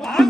Ah,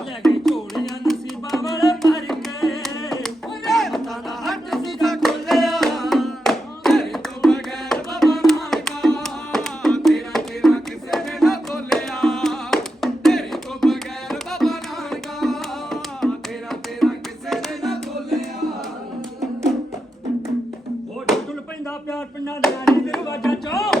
ਪੈਂਦਾ ਪਿਆਰ ਪਿੰਡਾਂ ਦੇ ਆਜੀ ਦੇ ਵਾਜਾ ਚੋ।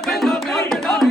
ਪੈਂਦਾ ਪਿਆਰ ਪਿੰਡਾਂ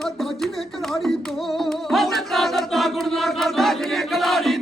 ਕਾ ਦਾਜ ਨੇ ਕਲਾੜੀ ਤੋਂ। ਉਹ ਦਿੱਤਾ ਦਿੱਤਾ ਗੁਰਨਾ ਕਾ ਦਾਜ ਨੇ ਕਲਾੜੀ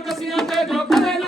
Pedro, Pedro,